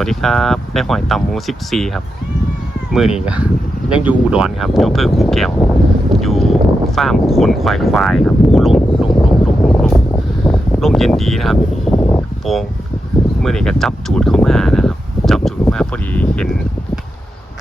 วัสดีครับได้หอยตำหมู14 ครับ มือนี้ก็ยังอยู่อุดรครับอยู่อำเภอคูแก้ว อยู่ฟาร์มคนควายควายครับอู้ลมลมลมลมลมลมลมเย็นดีนะครับโปร่งมือนี้ก็จับจูดเข้ามานะครับ จับจูดเข้ามาพอดีเห็น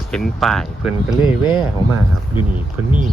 เห็นป้ายเพิ่นก็เล่แว่เข้ามาครับอยู่นี่เพิ่นมี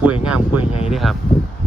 กล้วยงามกล้วยไงด้วยครับ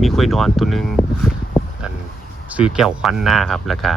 มีกล้วยดอนตัวหนึ่งอันซื้อแก้วควันหน้าครับแล้วก็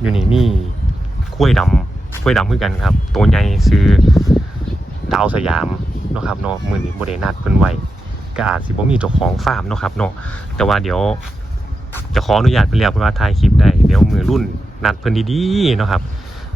อยู่นี่มี กล้วยดำกล้วยดำคือกันครับ ตัวใหญ่ซื้อดาวสยามเนาะครับเนาะมือนี้บ่ได้นัดเพิ่นไว้ก็อาจสิบ่มีเจ้าของฟาร์มเนาะครับเนาะแต่ว่าเดี๋ยวจะขออนุญาตเพิ่นแล้วเพิ่นว่าถ่ายคลิปได้เดี๋ยวมือรุ่นนัดเพิ่นดีๆเนาะครับ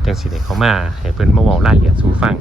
จังสิได้เข้ามาให้เพิ่นมาเว้ารายละเอียดสู่ฟัง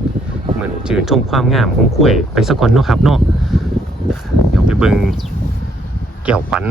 เหมือนจืนชมความงามของกล้วยไปสักก่อนเนาะครับเนาะเดี๋ยวไปเบิ่งแก้วขวัญ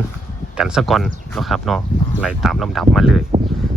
กันสักก่อนเนาะครับเนาะไล่ตามลำดับมาเลย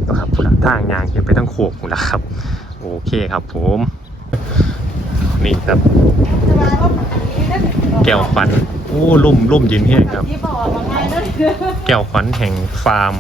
นะครับผู้หลังทางยางเห็นไปทั้งโขกหมดแล้วครับ โอเคครับผม นี่ครับ แก้วขวัญโอ้ล่มล่มย็นแห้งครับที่บอกมาไงเลยแก้วขวัญแห่งฟาร์ม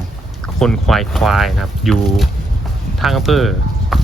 คนควายควายนะครับ อยู่ทางอำเภอ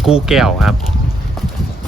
กู้แก้วครับ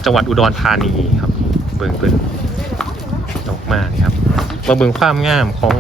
จังหวัดอุดรธานีครับ เบิ่งเบิ่งออกมานี่ครับมาเบิ่งความงามของ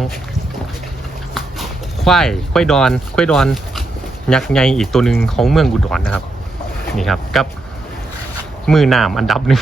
ควายควายดอนควายดอน ยักษ์ใหญ่อีกตัวหนึ่งของเมืองอุดรนะครับ นี่ครับกับ มือหนามอันดับหนึ่ง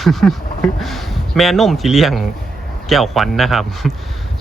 แม่นมที่เลี้ยงแก้วขวัญนะครับ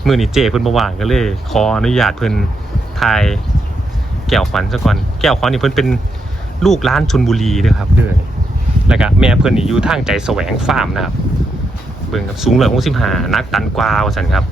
มือนี่เจเพิ่นบ่ว่างก็เลย ขออนุญาตเพิ่นทายแก้วขวัญซะก่อนแก้วขวัญนี่เพิ่นเป็นลูกร้านชนบุรีเด้อครับเด้อแล้วก็แม่เพิ่นนี่อยู่ทางใจแสวงฟาร์มนะครับ เบิ่งกับสูงเลยหกสิบห้านักตันกวาว่าซั่นครับ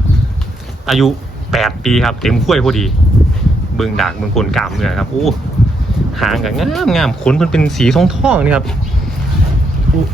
อายุแปดปีครับ เต็มขั้วยพอดี เบิ่งดากเบิ่งกลกามเนื้อครับอู้ หางก็งามงามขนเพิ่นเป็นสีทองทองๆนี่ครับ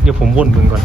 เดี๋ยวผมวนเบิ่งก่อน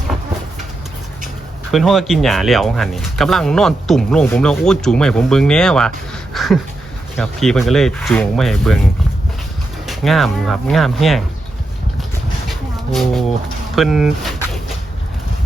เพื่อนห้องก็กินหยาแล้วหันนี่กำลังนอนตุ่มลงผมแล้วโอ้จูงไม่ผมเบิงแน่ว่ะครับพี่เพิ่นก็เลยจูงไม่เบิงงามครับงามแห้งโอ้เพิ่น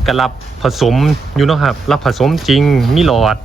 กรับผสมอยู่นะครับรับผสมจริงมีหลอด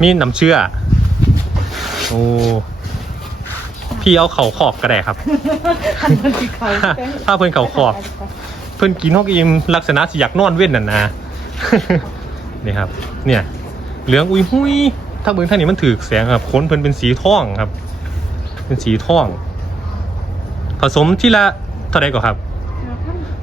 มีน้ำเชื่อ โอ้ พี่เอาเข่าขอบก็ได้ครับคันมันสีขาวถ้าเพิ่นเขาขอบ เพิ่นกินฮอกอิมลักษณะสิอยากนอนเว้นน่ะนะนี่ครับ เนี่ยเหลืองอุ้ยหุยถ้าเบิ่งท่างนี้มันถือแสงครับขนเพิ่นเป็นสีทองครับ เป็นสีทอง ผสมที่ละเท่าไรก่อนครับ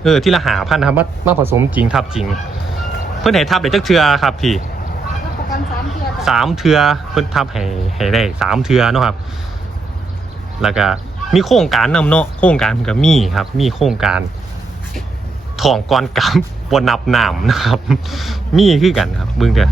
เออที่ละหาพันครับมามาผสมจริงทับจริง เพิ่นให้ทับได้จักเทือครับพี่ประกันสามเทือสามเทือเพิ่นทับให้ให้ได้สามเทือเนาะครับ แล้วก็มีโครงการนำเนาะโครงการเพิ่นก็มีครับ มีโครงการทองก้อนกำบนนับน้ำนะครับ มีคือกันครับเบิ่งเด้อ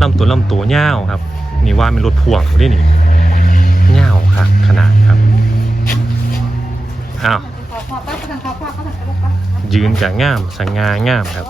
ลำตัวลำตัวเงาครับ นี่ว่าเป็นรถพ่วงได้นี่เงาครับขนาดครับอ้าวขอขอป้าประกันขอขอเขากลูกป้ายืนกับง่ามสง่างามครับ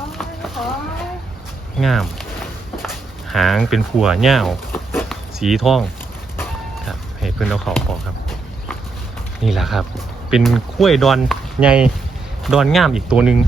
งาม หางเป็นผัวเง่าสีทองครับให้เพื่อนเราเขาขอครับ นี่แหละครับ เป็นข้วยดอนใหญ่ดอนงามอีกตัวหนึ่ง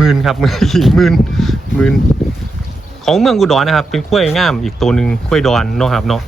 มื่นครับมื่นมื่นของเมืองอุดรนนะครับ เป็นข้วยงามอีกตัวหนึ่งข้วยดอนเนาะครับเนาะ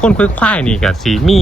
คนข้วยควายนี่กับสีมี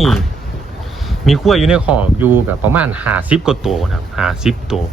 มีข้วยอยู่ในขอกอยู่แบบประมาณหาซิบกว่าตัวนะครับหาซิบตัว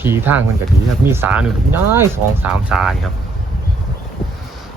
ทีทางมันก็ดีครับมีสาหนึ่งน้อยสองสามสายครับ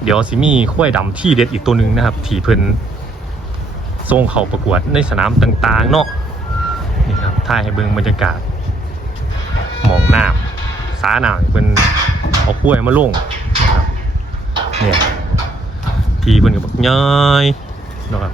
เดี๋ยวสิมีข้วยดำที่เด็ดอีกตัวหนึ่งนะครับ ที่เพิ่น ส่งเขาประกวดในสนามต่างๆเนาะนี่ครับถ่ายให้เบิ่งบรรยากาศหมองน้ำสาหนาเพิ่นเอาข้วยมาลงนะครับเนี่ยทีเพิ่นก็บอกย้อยนะครับ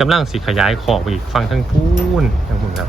กำลังสิขยายขอบไปอีกฟังทั้งพูนทั้งพูนครับ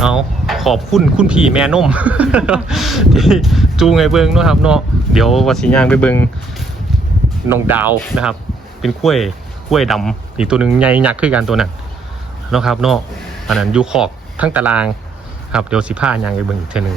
เอาขอบคุณคุณพี่แม่นมที่จูงไงเบิงนะครับเนาะเดี๋ยววัสิย่างไปเบิงนองดาวนะครับ เป็นกล้วย กล้วยดำอีกตัวหนึ่งใหญ่ยักษ์ขึ้นกันตัวนั้นเนาะครับเนาะอันนั้นอยู่ขอบทั้งตารางครับเดี๋ยวสิผ้าย่างไปเบิงอีกเท่านึง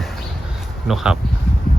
เนาะครับ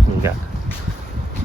นี่ก็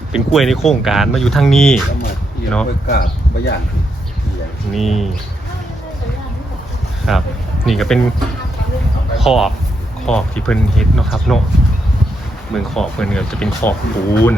เป็นกล้วยในโครงการมาอยู่ทางนี้แล้วหมดเอียงเนาะไปกาดบะย่างเอียงนี่ครับ นี่ก็เป็นขอบขอบที่เพิ่นเฮ็ดเนาะครับเนาะเมืองขอบเพิ่นก็จะเป็นขอบปูน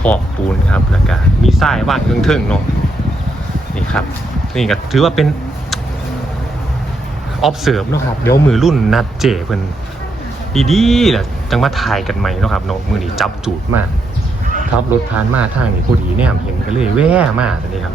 ขอบปูนครับแล้วก็มีทรายว่างเทิงๆเนาะ นี่ครับ นี่ก็ถือว่าเป็นออฟเสิร์ฟเนาะครับ เดี๋ยวมือรุ่นนัดเจเพิ่นดีๆแหละจังมาถ่ายกันใหม่เนาะครับเนาะมือนี้จับจูดมากครับรถผ่านมาทางนี้พอดีเนี่ยเห็นก็เลยแว่มากเลยครับ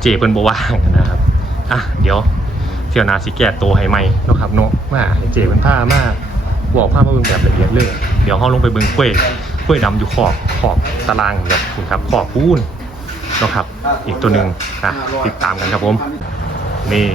เจเปิ้นบ่ว่างนะครับอะเดี๋ยวเที่ยวนาสิแก้ตัวให้ใหม่เนาะครับเนาะมาเจเปิ้นพามากบอกพามาเบิ่งแบบละเอียดเลย เดี๋ยวเฮาลงไปเบิ่งกล้วยกล้วยดำอยู่ขอบขอบตารางแบบคุณครับขอบปูน นาะครับ อีกตัวหนึ่งอะติดตามกันครับผม นี่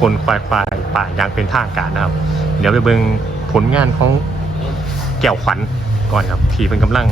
คนควายควายป่าอย่างเป็นทางการนะครับ เดี๋ยวไปเบิ่งผลงานของแก้วขวัญก่อนครับ ที่เป็นกำลัง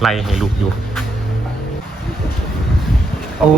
ไล่ให้ลูกอยู่ โอ้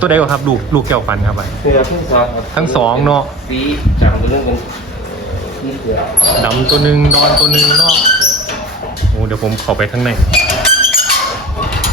ตัวใดวะครับ ลูกลูกแก้วขวัญครับไปเสือทั้งสองครับทั้งสองเนาะสีจังตัวนึงเป็นสีเสือดำตัวหนึ่งดอนตัวหนึ่งเนาะโอ้เดี๋ยวผมเข้าไปข้างใน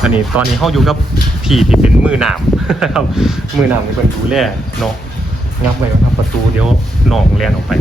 อันนี้ตอนนี้เขาอยู่กับพี่ที่เป็นมือหนามครับมือหนามนี่เป็นดูแลเนาะงับไว้ครับประตูเดี๋ยวหนองเลียนออกไป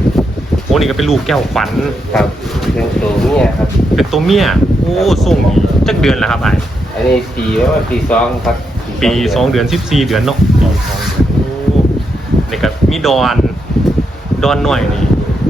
โอ้นี่ก็เป็นลูกแก้วขวัญครับเป็นตัวเมียครับ เป็นตัวเมียโอ้ส่งดีจักเดือนแล้วครับไอ้อันนี้ปีว่าปีสองครับปีสองเดือนสิบสี่เดือนเนาะปีสองเดือนโอ้นี่ก็มีดอนดอนหน่อยนี่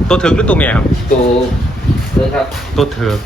ตัวเถิกหรือตัวเมียครับตัวเลยครับตัวเถิก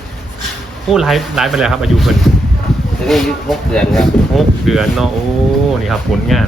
โอ้หลายหลายไปเลยครับอายุเพิ่นตัว นี้อายุหกเดือนครับหกเดือนเนาะโอ้นี่ครับผลงาน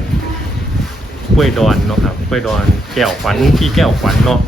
กล้วยดอนเนาะครับกล้วยดอนแก้วขวัญพี่แก้วขวัญเนาะ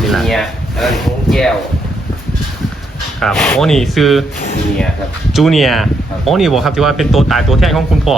นี่แหละเมียอันนั้นของแก้วครับโอ้นี่ซื้อเมียครับจูเนียร์ครับโอ้นี่บอกครับที่ว่าเป็นตัวตายตัวแทนของคุณพ่อ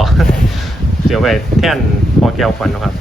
เดี๋ยวไปแทนพ่อแก้วขวัญเนาะครับ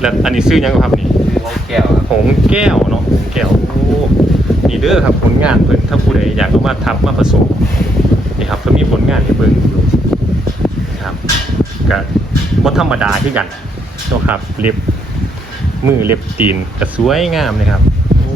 แล้วอันนี้ซื้อยังครับนี่คือของแก้วครับหงแก้วเนาะหงแก้วโอ้นี่เด้อครับผลงานเพิ่นถ้าผู้ใดอยากเอามาทับมาผสมนี่ ครับเพิ่นมีผลงานให้เบิ่งอยู่ครับก็บ่ธรรมดาคือกันเนาะครับเล็บมือเล็บตีนก็สวยงามเลยครับ โอ้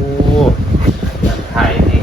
ถ่ายที่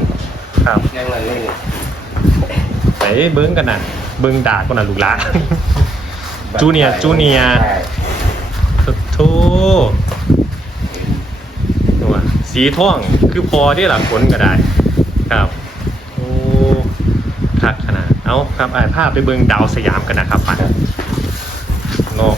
ครับแก้งนั้นเลยนี่ไปเบิ่งกันน่ะเบิ่งดากก่อนน่ะลูกหลานจูเนียร์จูเนียร์ใช่โธ่ตัวสีท่องคือพอได้หลังผลก็ได้ ครับโอ้คักขนาด เอาครับอ่านภาพไปเบิงดาวสยามกันนะครับฝันโลก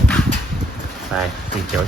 ไปสีเขียว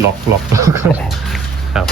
หลอกหลอกหลอกครับ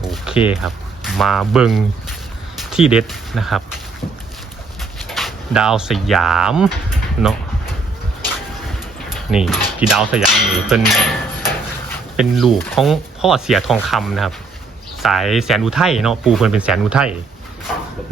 โอเคครับ มาเบิงที่เด็ดนะครับ ดาวสยามเนาะนี่พี่ดาวสยามนี่เป็นเป็นลูกของพ่อเสียทองคำนะครับ สายแสนอุทัยเนาะปูเพิ่นเป็นแสนอุทัย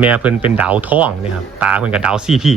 แม่เพิ่นเป็นดาวทองนี่ครับตาเพิ่นกับดาวซี่พี่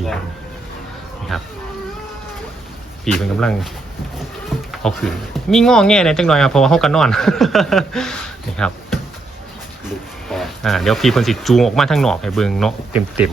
นะครับปีเพิ่นกำลังเอาขึ้นมีง้อแง่ในจังหน่อยครับเพราะว่าเขากันนอนนี่ครับอ่าเดี๋ยวพี่เพิ่นสิจูงออกมาทางนอกให้เบิ่งเนาะเต็มเต็ม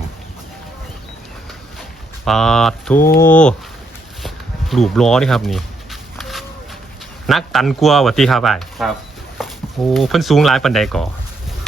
ๆปาดทูรูปล้อนี่ครับนี่นักตันกลัววัติครับไอ้ายครับ อ้เพิ่นสูงหลายปันใดก่อ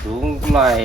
สูงหน่อย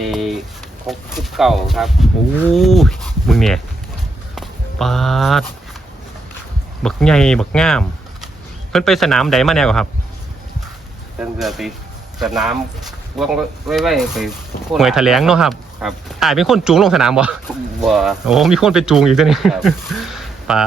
หกสิบเก้าครับโอ้ยมึงเนี่ยปาดบักใหญ่บักงาม เพิ่นไปสนามใดมาแนวครับเดินเรือไปสนามว่างไว้ไว้ไปโคราชหวยแถลงเนาะครับครับอ้ายเป็นคนจูงลงสนามบ่บัวโอ้มีคนไปจูงอยู่ตัวนี้ครับ ปา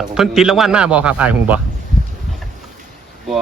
ดเพิ่นติดรางวัลมาบ่ครับอ้ายฮู้บ่บัว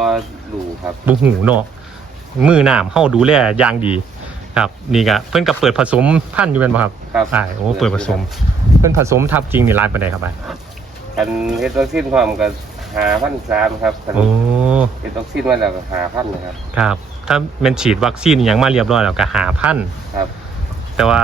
หลูครับบุหูเนาะ มือน้ำเข้าดูแลอย่างดีครับนี่ก็เพิ่นกับเปิดผสมพันธุ์อยู่เป็นป่ะครับครับใช่โอ้เปิดผสม เพิ่นผสมทับจริงในร้านปานใดครับอะกันเฮ็ดวัคซีนพร้อมกับหาพันสามครับกันโอ้เฮ็ดวัคซีนมาแล้วก็หาพันนะครับครับ ถ้าเป็นฉีดวัคซีนอหย่างมาเรียบร้อยแล้วก็หาพันธุ์ครับ แต่ว่า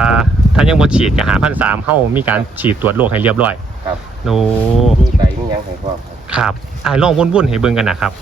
ถ้ายังบ่ฉีดก็หาพันสามเฮามีการฉีดตรวจโรคให้เรียบร้อย ครับโอ้มีใบมีหยังให้พร้อมครับครับอ้ายลองวนๆให้เบิ่งกันนะครับ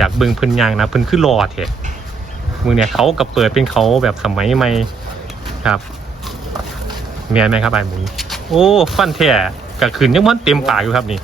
อยากเบิ่งเพิ่นยางนะเพิ่นคือรอแท้มือเนี่ยเขากับเปิดเป็นเขาแบบสมัยใหม่ครับแม่นไหมครับไอ้หมูโอ้ฟันแท้ก็ขึ้นยังมันเต็มปากอยู่ครับนี่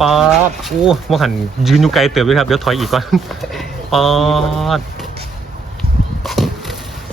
ป๊อดโอ้ว่าหันยืนอยู่ไกลเติบเลยครับเดี๋ยวถอยอีกก่อนป๊อด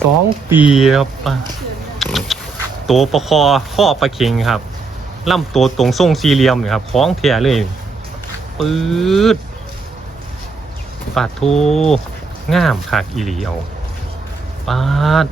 สองปีครับตัวประคอข้อประเค็งครับล่ำตัวตรงทรงสี่เหลี่ยมนี่ยครับคล้องเทียเลยปื๊ด ปาดทูงามคักอีหลีเอาปาด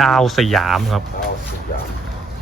ดาวสยามครับเอาสุดยอด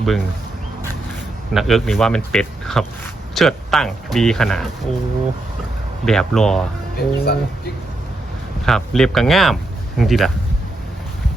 บึงนักเอิกนี่ว่ามันเป็ดครับโชเชิดตั้งดีขนาด โอ้แบบรอโอ้ครับเรียบกับง่ามจริงๆล่ะ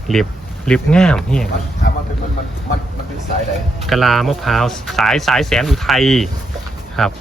เรียบเรียบง่ามเฮียมันถามว่าเป็นมันมันมันมันเป็นสายไหนกะลามะพร้าวสายสายแสนอุทัยครับ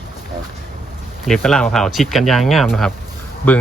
เรียบกะลามะพร้าวชิดกันยางง่ามนะครับบึง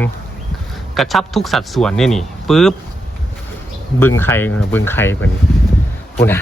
กระชับทุกสัดส่วนเนี่ยนี่ปุ๊บบึงไข่บึงไข่กว่านี้ปุ่นนะ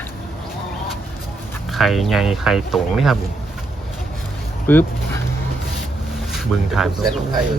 ไข่ไงไข่ตรงนี่ครับนี่ปุ๊บบึงทานแสนลูกไทยโอ้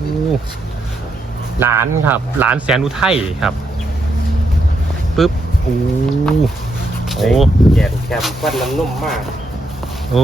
หลานครับหลานแสนอุทัยครับปุ๊บโอ้โอ้แกนแคมฟันน้ำนุ่มมาก โอ้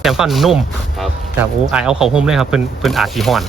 แกมฟันนุ่มครับ ครับโอ้ไอายเอาเขาห่มเลยครับเพิ่นเพิ่นอาจสีห่อน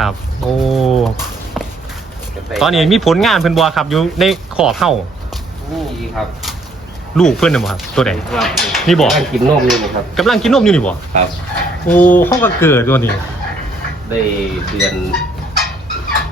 ครับ โอ้ตอนนี้มีผลงานเพิ่นบัวครับอยู่ในขอบเข้านี่ครับ ลูกเพิ่นน่ะบ่ครับ ตัวใดนี่บอกนั่งกินนมนี่นะครับกำลังกินนมอยู่นี่บ่ครับ โอ้ห้องก็เกิดตัวนี้ได้เดือน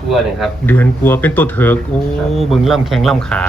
ทั่วเลยครับ เดือนกลัวเป็นตัวเถิกโอ้ครับเบิ่งล่ำแข้งล่ำขา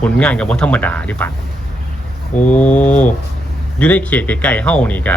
ผลงานกับว่าธรรมดาดิปัดโอ้อยู่ในเขตใกล้ๆเฮานี่ก็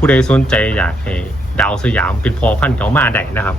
ผู้ใดสนใจอยากให้ดาวสยามเป็นพอพันธุ์เก่ามาได้นะครับ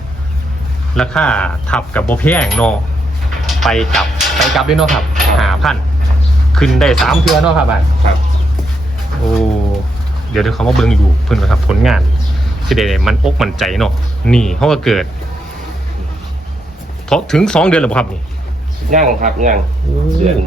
ราคาทับกับบ่แพงเนาะไปกลับไปกลับด้วยเนาะครับหาพันขึ้นได้สามเทือเนาะครับอะครับ โอ้เดี๋ยวเดี๋ยวเขามาเบิ่งอยู่เพิ่นว่าครับผลงานสิได้มันอกมันใจเนาะนี่เฮาก็เกิดเพราะถึงสองเดือนแล้วบ่ครับนี่ย่างครับย่างเดือน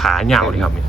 ขาเหยาวเลยครับนี่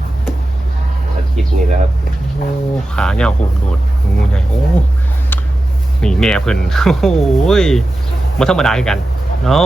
อาทิตย์นี่แหละครับโอ้ขาเหยาวโหดโดดงูใหญ่โอ้นี่แม่เพิ่นโอ้ยมาธรรมดาคือกันเนาะ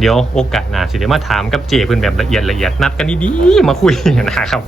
เดี๋ยวโอกาสหน้าสิเดี๋ยวมาถามกับเจเพิ่นแบบละเอียดละเอียดนัดกันดีๆมาคุยนะครับ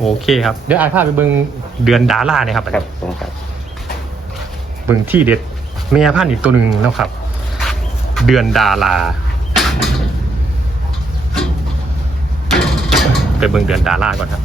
โอเคครับเดี๋ยวอายพาไปเบิ่งเดือนดาราเนี่ยครับครับตรงครับเบิ่งที่เด็ดแม่พันธุ์อีกตัวหนึ่งแล้วครับ เดือนดารา ไปเบิ่งเดือนดาราก่อนครับ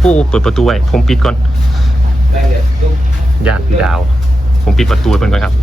โอ้เปิดประตูไว้ผมปิดก่อนแม่เนี่ยลูกญาติพี่ดาว ผมปิดประตูไว้เพิ่นก่อนครับ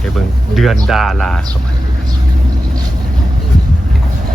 ไปเบิ่งเดือนดาราครับ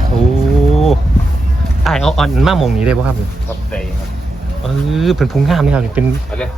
โอ้อ้ายเอาอันมามองนี้ได้ป่ะครับครับใจครับเออเป็นพุงงามนี่ครับเป็นเอาเลย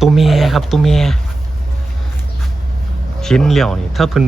ตัวเมียครับ ตัวเมียเห็นแล้วนี่ถ้าเพิ่น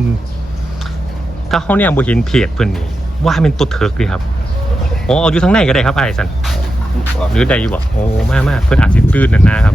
ถ้าเขาเนี่ยบ่เห็นเพจเพิ่นนี่ว่าเป็นตัวเถิกเลยครับ อ๋อเอาอยู่ทั้งในก็ได้ครับไอ้สันหรือใดอยู่บ่โอ้มามาเพิ่นอาจสิตื่นนั่นนะครับ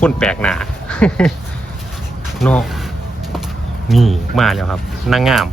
คนแปลกหน้าเนอกนี่มาแล้วครับนางงาม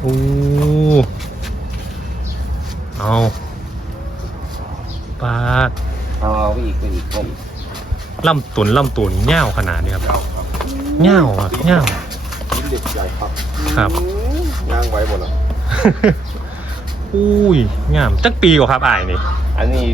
โอ้เอาปาดเอาเอาไปอีกไปอีกไปอีกล่ำตุนล่ำตุนเง่าวขนาดนี้ครับเง่าวอะเง่าวยิ้มเด็กใหญ่ครับครับย่างไว้หมดแล้ว อุ้ยงามจักปีกว่าครับอ้ายนี่อันนี้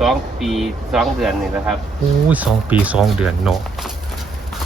สองปีสองเดือนนี่นะครับ อุ้ยสองปีสองเดือนเนาะ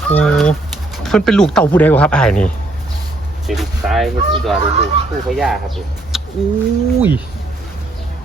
โอ้เพิ่นเป็นลูกเต่าผู้ใดกว่าครับอ้ายนี่เป็นสายเพชรอุดรลูกผู้พญาครับผมอุ้ย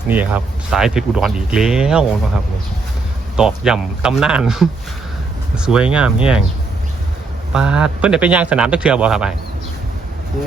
นี่ครับ สายเพชรอุดรอีกแล้วนะครับนี่ตอกย่ำตำนาน สวยงามแห้งปาดเพิ่นได้ไปย่างสนามจักเทือบ่ครับอ้าย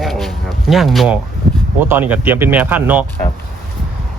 ย่างครับย่างเนาะโอ้ตอนนี้ก็เตรียมเป็นแม่พันธุ์เนาะครับ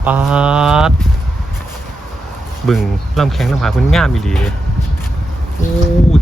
ปาดบึงลำแข็งลำขาเพิ่นงามอีหลีเลยโอ้ย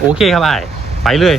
โอเคครับไอ้ายไปเลย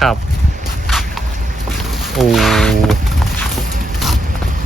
ครับ โอ้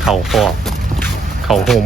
เข่าฟอกเข่าโฮม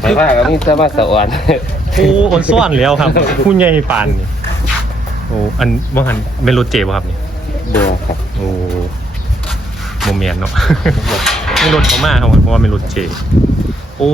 ไปว่าก็มีแต่มาสะอ่อนโอ้อนซ่อนแล้วครับผู้ใหญ่ปานนี่โอ้อันว่าหันเป็นรถเจ็บครับนี่ บัวครับโอ้โมเมนเนาะไม่รถเขามาครับเพราะว่าเป็นรถเจ โอ้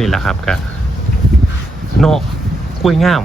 นี่แหละครับกะเนาะกล้วยงาม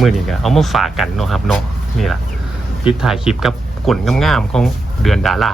มือนี่กะเอามาฝากกันเนาะครับเนาะนี่แหละปิดถ่ายคลิปกับกลุ่นงามๆของเดือนดารา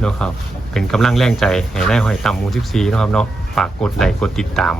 เนาะครับ เป็นกำลังแรงใจให้ได้หอยต่ำมูทิฟซีนะครับเนาะฝากกดไลค์กดติดตาม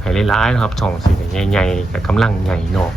ให้ร้ายๆนะครับช่องสีใหญ่ๆกับกำลังใหญ่เนาะ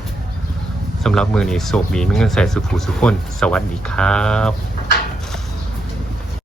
สำหรับมือนี้โศกดีมีเงินใส่สุภูสุขคน สวัสดีครับ